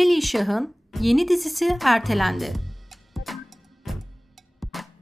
Şah'ın yeni dizisi ertelendi.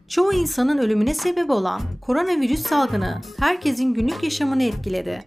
Çoğu insanın ölümüne sebep olan koronavirüs salgını herkesin günlük yaşamını etkiledi.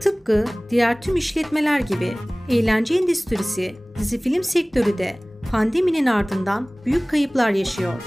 Tıpkı diğer tüm işletmeler gibi eğlence endüstrisi, dizi film sektörü de pandeminin ardından büyük kayıplar yaşıyor.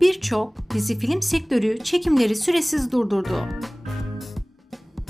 Birçok dizi film sektörü çekimleri süresiz durdurdu.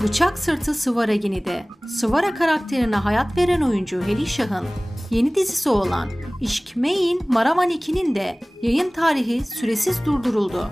Bıçak Sırtı Sıvara Yeni'de Sıvara karakterine hayat veren oyuncu Heli Şah'ın yeni dizisi olan İşk Meyin Maravan 2'nin de yayın tarihi süresiz durduruldu.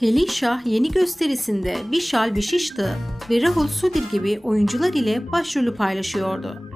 Heli Şah yeni gösterisinde Vishal Vishishta ve Rahul Sudir gibi oyuncular ile başrolü paylaşıyordu.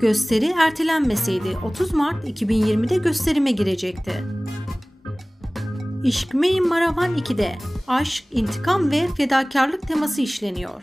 Gösteri ertelenmeseydi 30 Mart 2020'de gösterime girecekti. İşk Meyin Maravan 2'de aşk, intikam ve fedakarlık teması işleniyor.